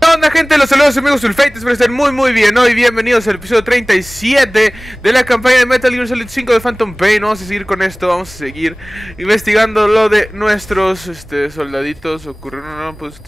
¿Qué onda gente? Los saludos amigos Sulfate, espero estén muy muy bien hoy. Bienvenidos al episodio 37 de la campaña de Metal Gear Solid 5 de Phantom Pain. Vamos a seguir con esto, vamos a seguir investigando lo de nuestros este, soldaditos. Ocurrió, no, no, pues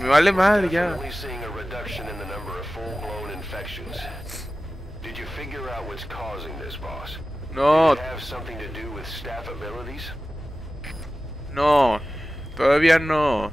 me vale madre ya. Definitely seeing a reduction in the number of full-blown infections. Did you figure out what's causing this, boss? No, no, todavía no.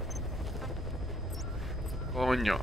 Coño.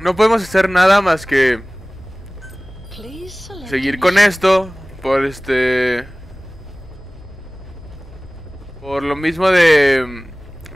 No podemos hacer nada más que seguir con esto por este por lo mismo de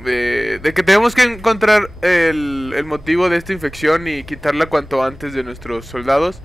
de, de que tenemos que encontrar el, el motivo de esta infección y quitarla cuanto antes de nuestros soldados.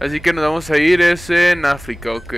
Así que nos vamos a ir es en África ok.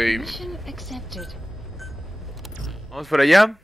Vamos para allá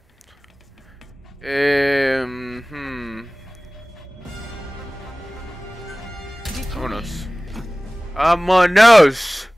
eh, hmm, vámonos vámonos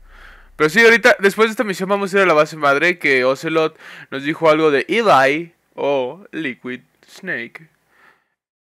pero sí, ahorita, después de esta misión vamos a ir a la base madre que Ocelot nos dijo algo de Eli o Liquid Snake.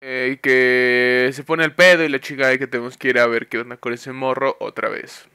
Eh, que se pone el pedo y la chica que tenemos que ir a ver qué onda con ese morro otra vez.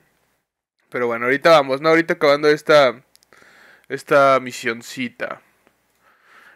Pero bueno, ahorita vamos, ¿no? Ahorita acabando esta, esta misioncita.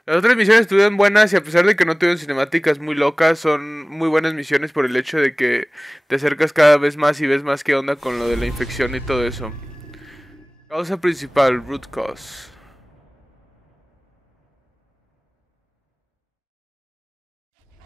Las otras misiones estuvieron buenas y a pesar de que no tuvieron cinemáticas muy locas, son muy buenas misiones por el hecho de que te acercas cada vez más y ves más qué onda con lo de la infección y todo eso. Causa principal, root cause.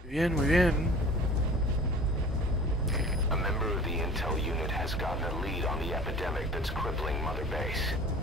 Muy bien, muy bien. A member of the intel unit has gotten a lead on the epidemic that's crippling Mother Base.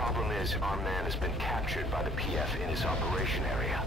Problem is, our man has been captured by the PF in his operation area.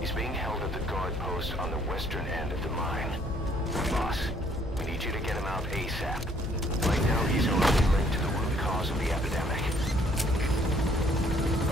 He's being held at the guard post on the western end of the mine. Boss, we need you to get him out ASAP. Right now, he's linked to the cause of the epidemic.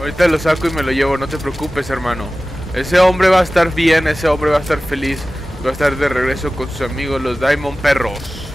Ahorita lo saco y me lo llevo, no te preocupes, hermano. Ese hombre va a estar bien, ese hombre va a estar feliz. Va a estar de regreso con sus amigos, los Diamond Perros.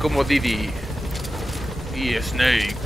Como Didi. Y Snake.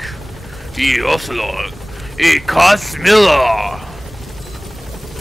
Y Ocelot. Y Cosmilla.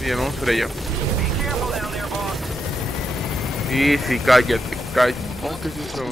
Bien, vamos por allá. Y sí, cállate, cállate. Oh, ¿Qué es eso?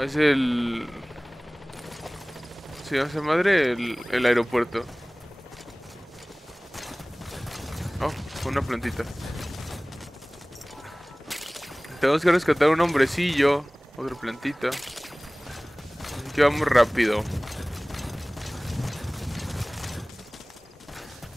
Es el... Se hace madre el, el aeropuerto. Oh, una plantita. Tenemos que rescatar un hombrecillo. Otra plantita. Que vamos rápido.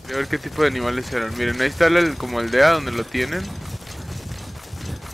Voy a ver qué tipo de animales eran. Miren, ahí está el, como aldea donde lo tienen.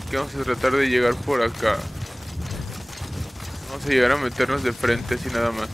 Que vamos a tratar de llegar por acá. Vamos a llegar a meternos de frente así nada más.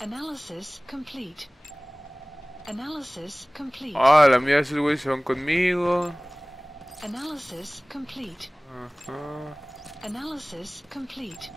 Analysis complete. Analysis complete. Ah, la mía esos güeyes se van conmigo. Analysis complete. Ajá. Analysis complete.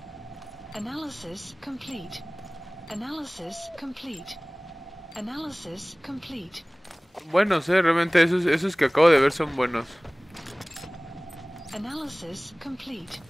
Analysis complete. Analysis complete. Analysis complete. Buenos, eh, realmente esos, esos que acabo de ver son buenos. Analysis complete.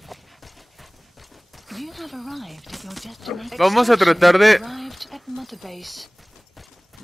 You have arrived at your destination. Vamos a tratar de-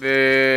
De,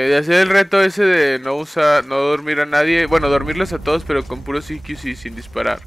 de hacer el reto ese de no usar, no dormir a nadie. Bueno, dormirlos a todos, pero con puro CQC y sin disparar.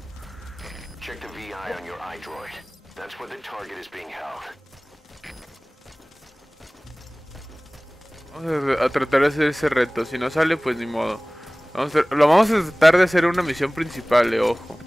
Check the VI on your iDroid. That's where the target is being held. Vamos a, a tratar de hacer ese reto. Si no sale, pues ni modo. Vamos a- lo vamos a tratar de hacer una misión principal, eh, ojo.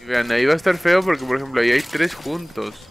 Y vean, ahí va a estar feo porque, por ejemplo, ahí hay tres juntos.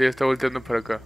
Ya está volteando para acá.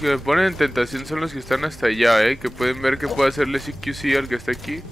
Que me ponen en tentación son los que están hasta allá, eh. Que pueden ver que puedo hacerle CQC al que está aquí.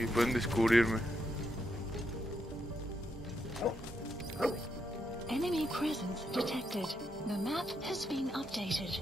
Y pueden descubrirme. Enemy presence detected. The map has been updated.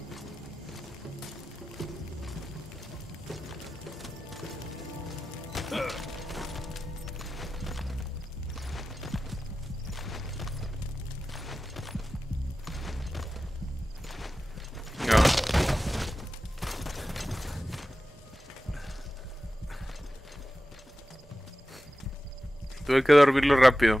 Tuve que dormirlo rápido.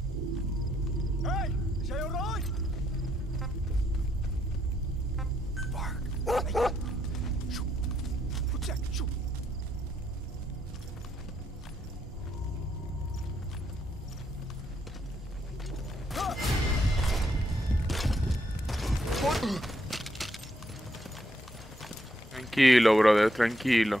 Tranquilo, brother, tranquilo.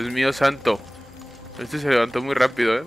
Dios mío santo. Este se levantó muy rápido, eh.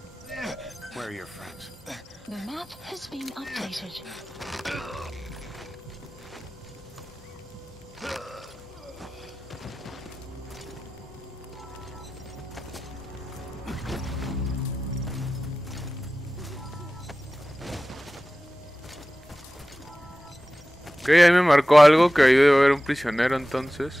Algo que ahí debe haber un prisionero entonces.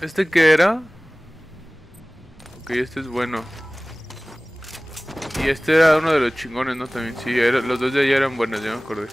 ¿Este qué era? Ok, este es bueno. Y este era uno de los chingones, ¿no? También, sí, era- los dos de allá eran buenos, ya me acordé.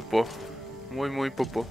Popó. Muy, muy popó.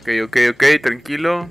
Ok, ok, ok, tranquilo.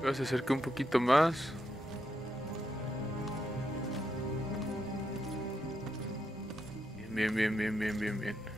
Voy a acerque un poquito más. Bien, bien, bien, bien, bien, bien.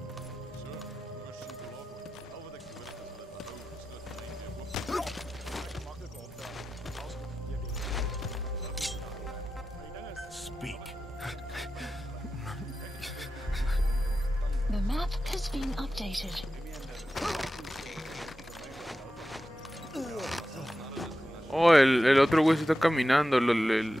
Oh, el, el otro güey está caminando. El, el-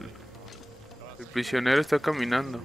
prisionero está caminando.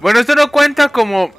Bueno, esto no cuenta como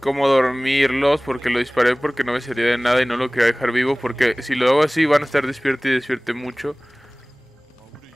como dormirlos porque lo disparé porque no me sería de nada y no lo quería dejar vivo porque si lo hago así van a estar despierto y despierte mucho.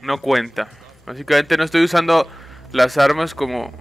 No cuenta. Básicamente no estoy usando las armas como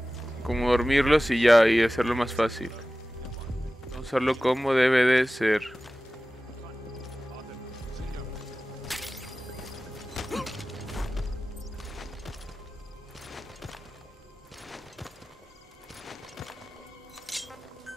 como dormirlos y ya y hacerlo más fácil. Usarlo como debe de ser.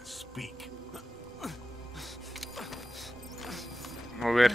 Speak. A ver,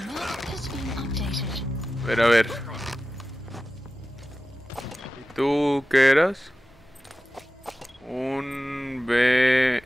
a ver, a ver. ¿Y tú qué eras? Un B.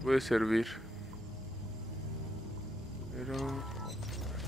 Puede servir. Pero.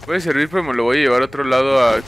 Puede servir, pero me lo voy a llevar a otro lado a. a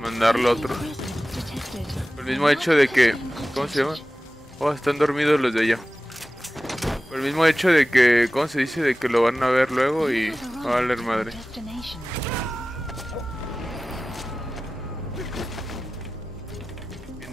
mandarlo a otro. Por el mismo hecho de que. ¿Cómo se llama? Oh, están dormidos los de allá. Por el mismo hecho de que. ¿Cómo se dice? De que lo van a ver luego y. Va a valer madre.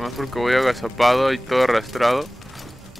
Nomás porque voy agazapado y todo arrastrado.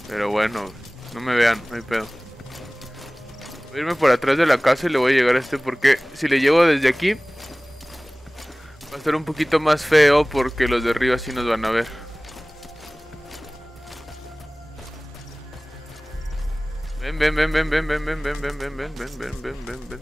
Pero bueno, no me vean, no hay pedo. Voy a irme por atrás de la casa y le voy a llegar a este porque si le llego desde aquí va a estar un poquito más feo porque los de arriba sí nos van a ver. Ven, ven, ven, ven, ven, ven, ven, ven, ven, ven, ven, ven, ven, ven, ven.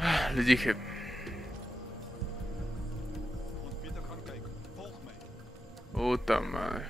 Ah, Les dije. Puta madre.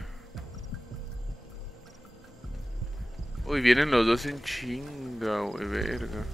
Uy, vienen los dos en chinga, verga.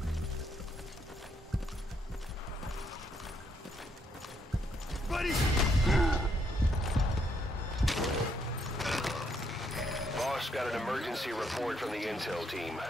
Boss got an emergency report from the intel team.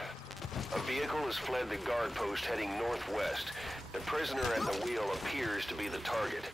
A vehicle has fled the guard post heading northwest. The prisoner at the wheel appears to be the target.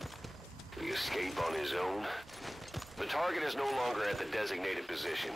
Did he escape on his own? The target is no longer at the designated position.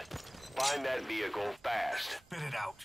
Find that vehicle fast. Spit it out.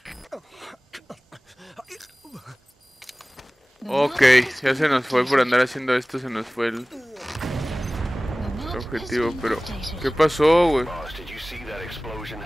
Ok, ya se nos fue por andar haciendo esto, se nos fue el The objetivo, pero... ¿Qué pasó, güey? Boss, did you see that explosion?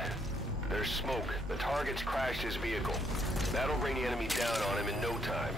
There's smoke. The target's crashed his vehicle. That'll bring the enemy down on him in no time.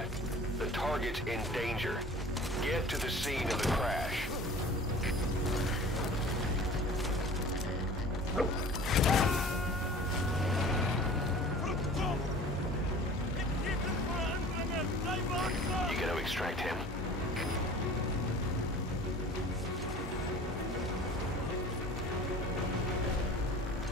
The target's in danger. Get to the scene of the crash.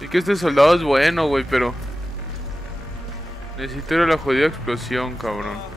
Y que este soldado es bueno, güey, pero... Necesito ir a la jodida explosión, cabrón.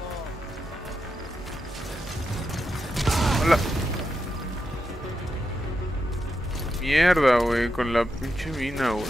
Mierda, güey, con la pinche mina, güey.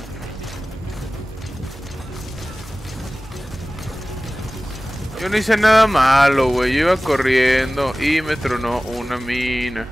Yo no hice nada malo, güey. Yo iba corriendo y me tronó una mina.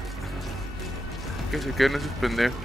Que se queden esos pendejos.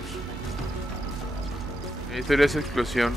Necesito esa explosión.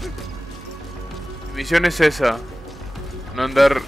Mi misión es esa. No andar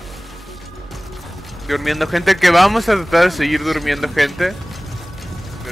durmiendo gente. Que vamos a tratar de seguir durmiendo gente.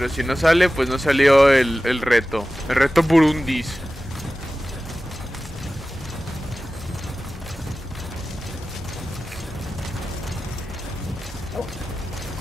Pero si no sale, pues no salió el, el reto. El reto Burundis.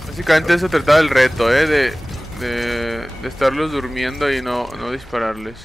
Básicamente eso trataba el reto, ¿eh? De, de, de estarlos durmiendo y no, no dispararles.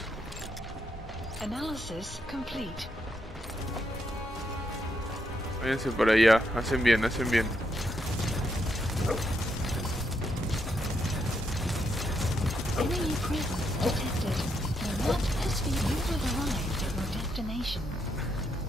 Váyanse para allá, hacen bien, hacen bien. Enemy presence detected. The map has been you have arrived at your destination.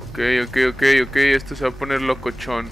Ok, ok, ok, ok, esto se va a poner locochón.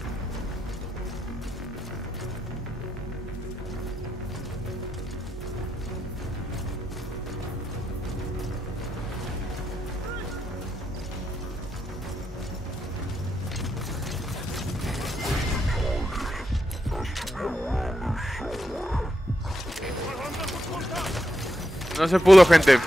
No se pudo, gente.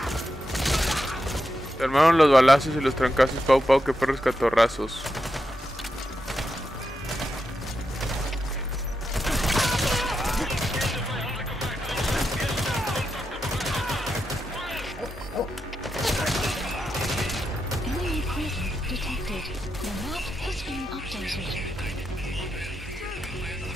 Armaron los balazos y los trancazos, Pau Pau, que perros catorrazos.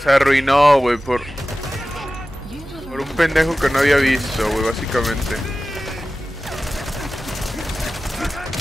Se arruinó, güey, por, You have por un arrived pendejo que no había visto, güey, básicamente.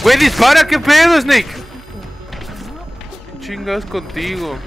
Güey, dispara, ¿qué pedo, Snake? Chingas contigo.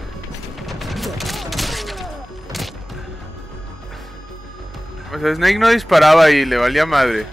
O sea, Snake no disparaba y le valía madre.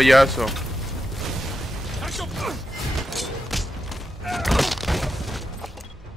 payaso.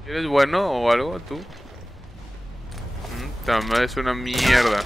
¿Eres bueno o algo tú? Mm, También es una mierda.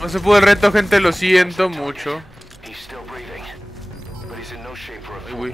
No se pudo el reto, gente, lo siento mucho. Uy.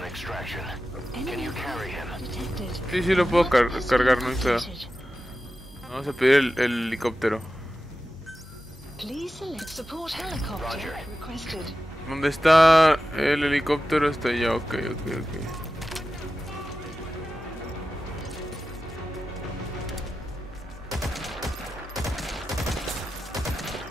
Sí, sí lo puedo car cargar, no hay Vamos a pedir el, el helicóptero. ¿Dónde está el helicóptero? Está allá, ok, ok, ok.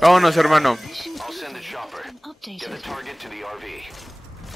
Vámonos, hermano.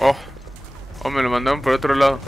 Oh, oh, me lo mandaron por otro lado.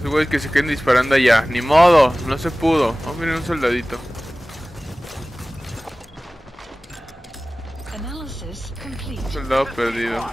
Esos güeyes que se queden disparando allá. Ni modo, no se pudo. Oh, miren un soldadito. Analysis complete. Un soldado perdido.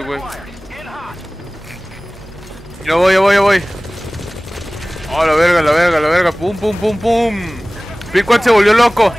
Este güey. Ya voy, ya voy, ya voy. Oh, la verga, la verga, la verga. Pum, pum, pum, pum. Picuat se volvió loco.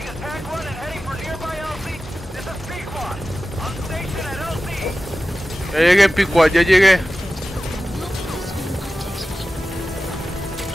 Ya llegué, Picuat, ya llegué.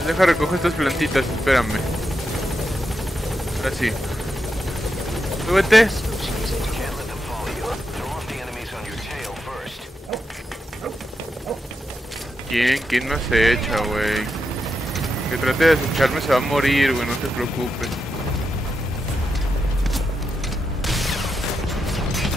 Deja recoger estas plantitas, espérame. Ahora sí. Súbete. ¿Quién? ¿Quién me acecha, güey? Que trate de acecharme se va a morir, güey, no te preocupes.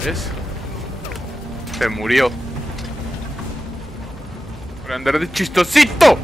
¿Ves? Se murió. Por andar de chistosito.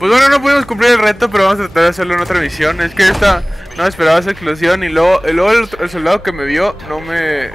Pues bueno, no pudimos cumplir el reto, pero vamos a tratar de hacerlo en otra misión. Es que esta no esperaba esa explosión y luego, y luego el, el soldado que me vio no me...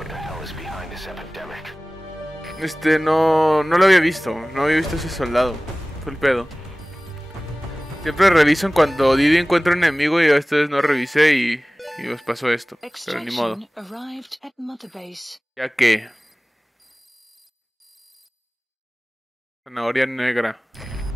Este, no, no lo había visto. No había visto ese soldado. Fue el pedo. Siempre reviso en cuando Didi encuentra un enemigo y esta vez no revisé y, y os pasó esto. Pero ni modo. Ya que... Zanahoria negra.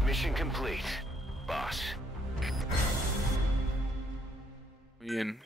Mission complete. Boss. Muy bien.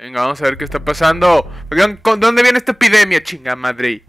Venga, vamos a ver qué está pasando. Oigan, ¿con dónde viene esta epidemia, chinga madre?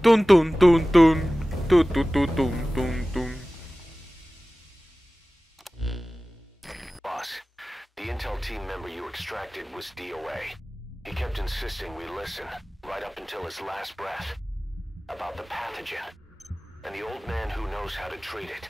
Tun tun tun tun. Tu tu tu tun tun. Boss, the intel team member you extracted was DOA. He kept insisting we listen, right up until his last breath, about the pathogen, and the old man who knows how to treat it.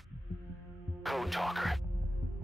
Code Talker.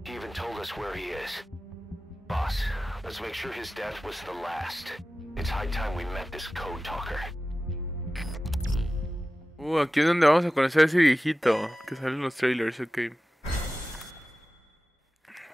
He even told us where he is. Boss, let's make sure his death was the last. It's high time we met this Code Talker. Uh, aquí es donde vamos a conocer a ese viejito que sale en los trailers, ok.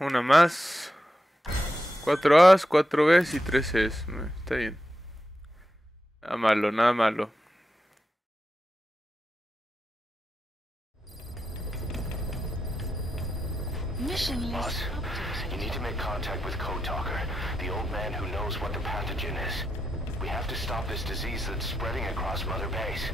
Una más. Cuatro A's, cuatro B's y tres E's. Eh, Está bien. Nada malo, nada malo. Mission Boss, list you need to make contact with Code Talker, the old man who knows what the pathogen is. We have to stop this disease that's spreading across Mother Base.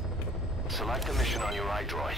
Select the mission on your iDroid.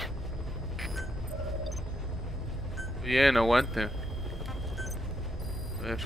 Bien, aguante. A ver.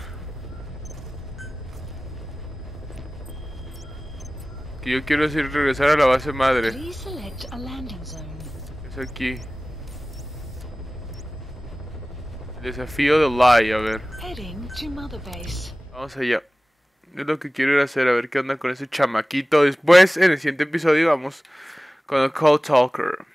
Que yo quiero decir regresar a la base madre. Please select a landing zone. Es aquí. Desafío de Lie, a ver. Vamos allá. Es lo que quiero ir a hacer, a ver qué onda con ese chamaquito. Después, en el siguiente episodio, vamos con el Code Talker.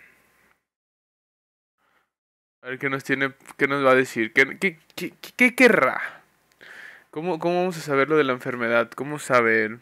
A ver qué nos tiene, qué nos va a decir. ¿Qué, qué, qué, qué- qué querrá? ¿Cómo, ¿Cómo vamos a saber lo de la enfermedad? ¿Cómo saber?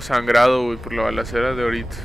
Sangrado, güey, por la balacera de ahorita.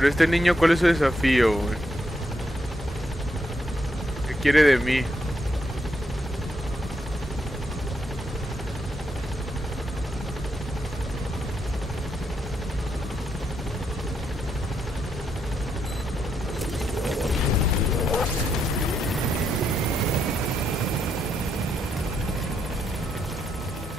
Pero este niño, ¿cuál es su desafío? ¿Qué quiere de mí?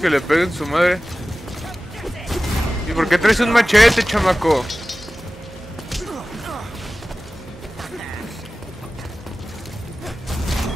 Que le peguen su madre. ¿Y por qué traes un machete, chamaco?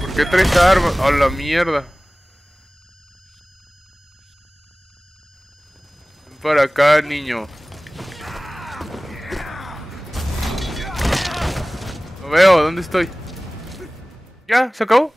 ¿Por qué traes arma? A la mierda. Ven para acá, niño. Lo veo, ¿dónde estoy? ¿Ya? ¿Se acabó?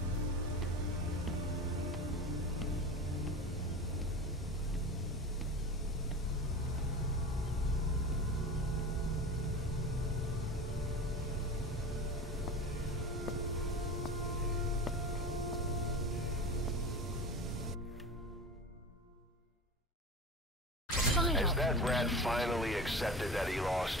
Finally accepted that he lost?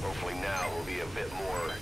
Hopefully now he'll be a bit more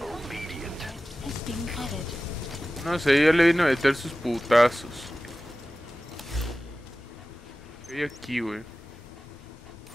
obedient. No sé, ya le vino a meter sus putazos. ¿Qué hay aquí, güey?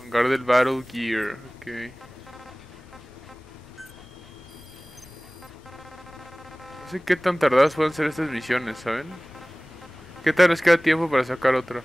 Hangar del Battle Gear, ok. No sé qué tan tardadas pueden ser estas misiones, ¿saben? ¿Qué tal nos queda tiempo para sacar otra?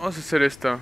Vamos a hacer esta.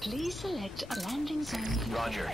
Please select a landing zone Roger.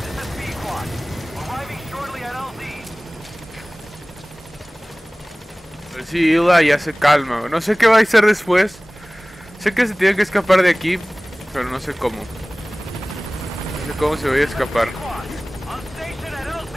This is B-Quad. Arriving shortly at LZ. Ver si Hilda ya se calma. No sé qué va a hacer después. Sé que se tiene que escapar de aquí, pero no sé cómo. No sé cómo se va a escapar. Quad. On station at LZ.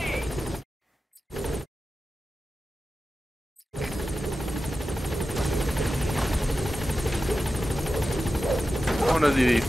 Vámonos, Didi.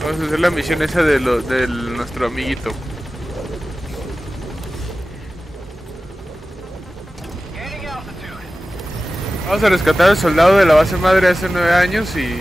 Vamos a hacer la misión esa de lo, del nuestro amiguito. Vamos a rescatar al soldado de la base madre hace nueve años y.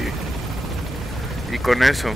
Y con eso.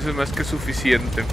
Eso es más que suficiente.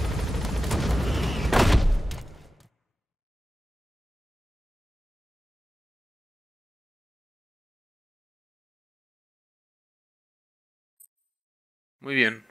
Muy bien.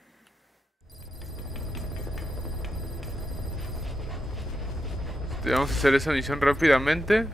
Este, Vamos a hacer esa misión rápidamente.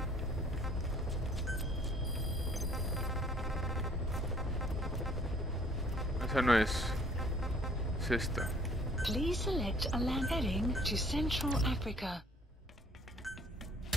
Esa no es. Es esta. Please select a land heading to Central Africa.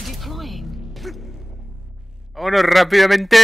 Deploying. Vámonos rápidamente.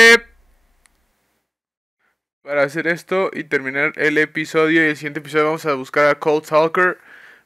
Para hacer esto y terminar el episodio. Y el siguiente episodio vamos a buscar a Cold Talker.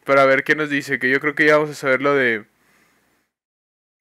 Para ver qué nos dice. Que yo creo que ya vamos a saber lo de.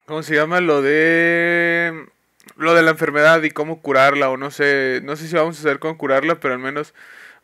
¿Cómo se llama? Lo de. Lo de la enfermedad y cómo curarla. O no sé. No sé si vamos a saber cómo curarla. Pero al menos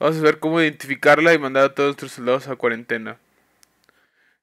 vamos a saber cómo identificarla y mandar a todos nuestros soldados a cuarentena.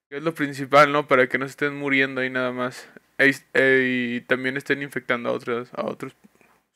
Es lo principal, ¿no? Para que no se estén muriendo ahí nada más. E- e- y también estén infectando a otros, a otros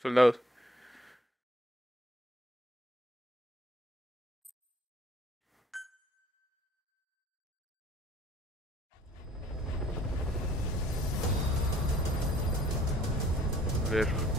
soldados. A ver.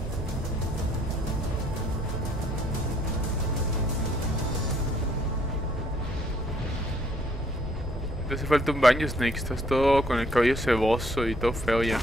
Te hace falta un baño, Snake. Estás todo con el cabello ceboso y todo feo ya.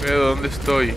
Pero ¿dónde estoy?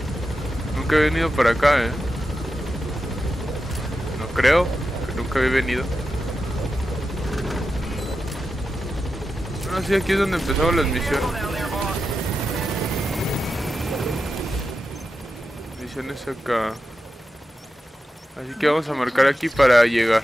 Nunca he venido para acá, eh. Creo, que nunca había venido. Bueno, sí, aquí es donde empezamos las misiones. Misiones acá. Así que vamos a marcar aquí para llegar.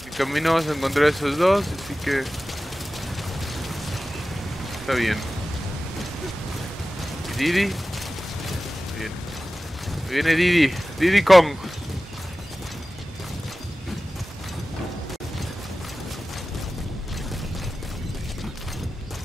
En el camino vamos a encontrar esos dos, así que... Está bien. ¿Y Didi? Bien. Viene Didi. Didi Kong.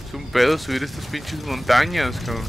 Es un pedo subir estas pinches montañas, cabrón.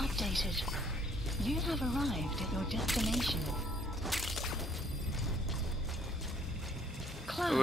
Updated. You have arrived at your destination.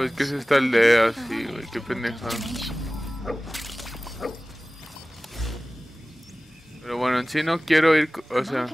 Es que es esta aldea, you have sí, güey, qué pendeja. Bueno, en sí no quiero ir, o sea,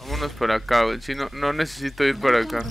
vámonos para acá. En sí no, no necesito ir para acá.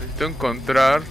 Necesito encontrar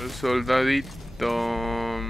al soldadito.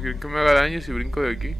¿Quieren que me haga daño si brinco de aquí?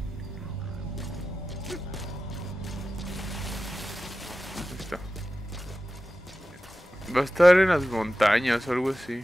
Ahí está. Va a estar en las montañas o algo así.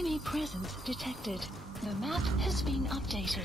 Enemy presence detected. The map has been updated.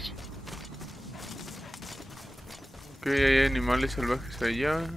Ok, hay animales salvajes allá.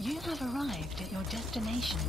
You have arrived at your destination.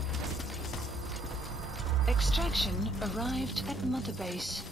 Extraction arrived at Mother Base.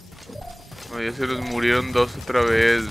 Oh, ya se los murieron dos otra vez.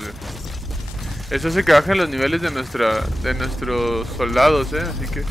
Eso hace que bajen los niveles de nuestra de nuestros soldados, eh. Así que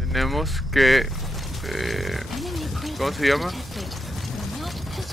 tenemos que eh, ¿Cómo se llama?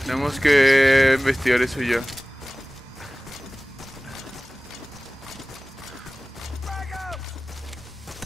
tenemos que investigar eso ya.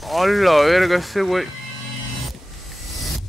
¡Hola, verga, ese güey!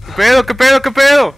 ¿Qué pedo, qué pedo, qué pedo?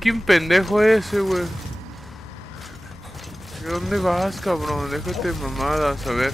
Fucking pendejo ese, güey. ¿De dónde vas, cabrón? Déjate mamadas, a ver.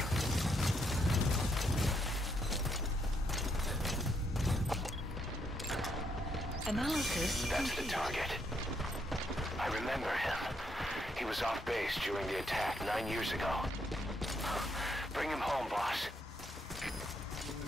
Analysis That's the complete. target. I remember him. He was off base during the attack nine years ago. Bring him home, boss.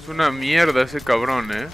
Es una mierda ese cabrón, eh.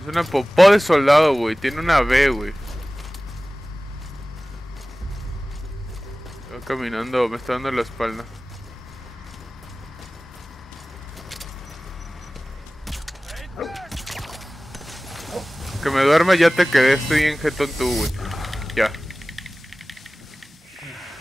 Es una popó de soldado, güey. Tiene una B, güey. Caminando, me está dando la espalda. Que me duerma, ya te quedé. Estoy en jetón tú, güey. Ya.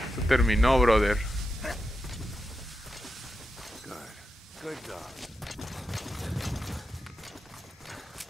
Esto terminó, brother.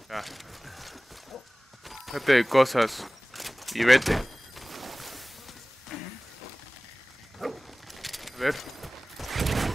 Ya. Déjate de cosas. Y vete. A ver. Adiós. Side side ops list updated. He's coming too. Roger that.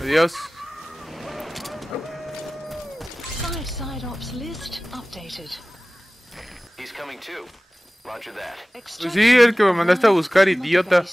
Pues sí, el que me mandaste a buscar, idiota.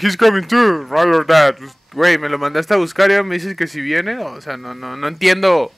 He's coming too, roger that. Pues, Güey, me lo mandaste a buscar y ahora me dices que si viene. O sea, no, no, no entiendo.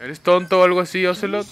¿Eres tonto o algo así, Ocelot?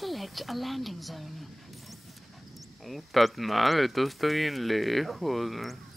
Puta madre, todo está bien lejos. güey.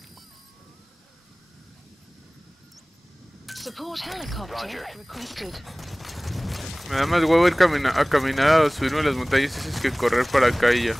Me da más huevo ir camina a caminar o subirme a las montañas esas que correr para acá y ya.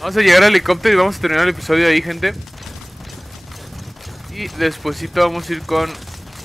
Vamos a llegar al helicóptero y vamos a terminar el episodio ahí, gente. Y despuesito vamos a ir con...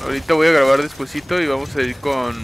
Ahorita voy a grabar despuesito y vamos a ir con...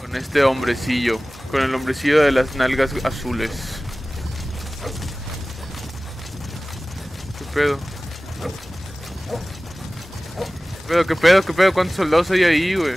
Con este hombrecillo. Con el hombrecillo de las nalgas azules. Pedo? ¿Qué pedo? ¿Qué pedo? ¿Qué pedo? ¿Cuántos soldados hay ahí, güey?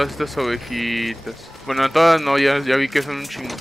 Todas estas ovejitas. Bueno, todas no, ya, ya vi que son un chingo.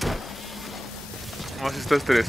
A estas tres.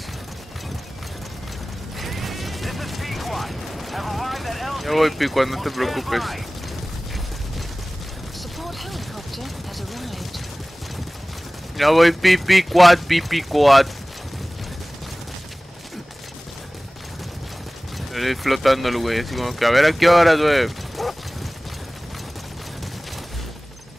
Ya voy, Picuan, no te preocupes. Ya voy, pipi quad, pipi quad. Estoy flotando el güey, así como que a ver a qué horas, güey.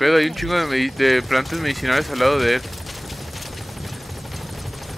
Pedo? Hay un chingo de, plantas medicinales al lado de él.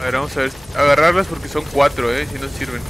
A ver, vamos a ver. Agarrarlas porque son cuatro, eh, si no sirven.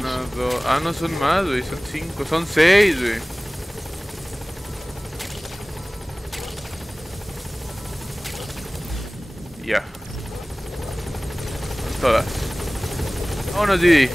Una, dos. Ah, no son más, güey. Son cinco. Son seis, güey. Ya. Son todas. Vámonos, Didi.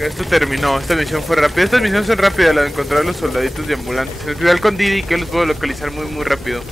Esto terminó. Esta misión fue rápida. Estas misiones son rápidas, la de encontrar los soldaditos de ambulantes. En especial con Didi, que los puedo localizar muy, muy rápido.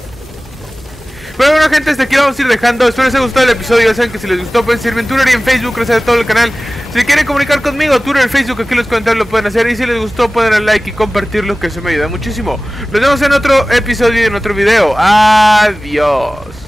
Bueno gente, hasta aquí vamos a ir dejando Espero les haya gustado el episodio, ya saben que si les gustó pueden seguirme en Twitter y en Facebook, gracias a todo el canal Si quieren comunicar conmigo, Twitter, Facebook, aquí en los comentarios lo pueden hacer Y si les gustó pueden darle like y compartirlo que eso me ayuda muchísimo Nos vemos en otro episodio y en otro video Adiós